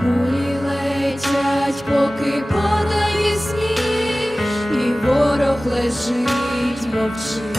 кулі летять, поки падає сніг, і ворог лежить, мовчить.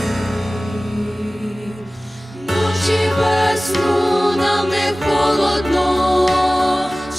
Ночі без сну нам не холодно,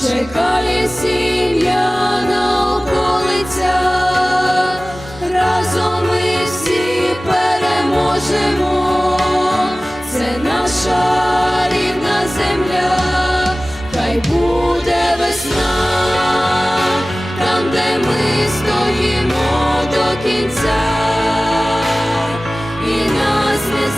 чекає сім'я.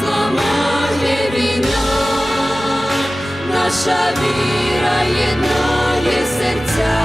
Зламає війна, наша віра єднає серця,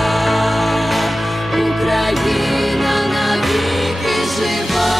Україна навіки жива.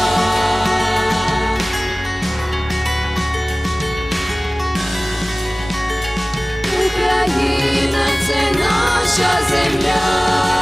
Україна це наша земля.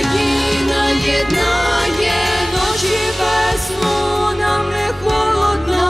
Україна єднає ночі весну, нам не холодно,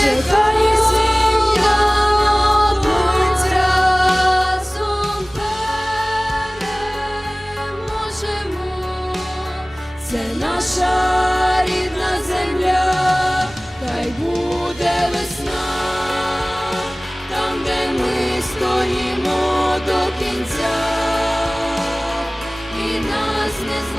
чекає сім'я разом переможемо. Це наша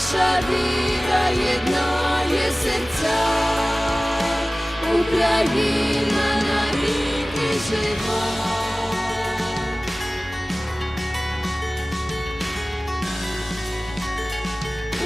наша віра єднає серця, Україна навіки жива.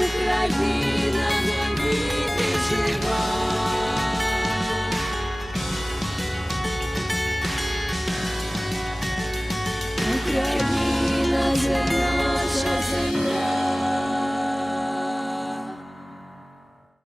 Україна навіки жива. Україна земля.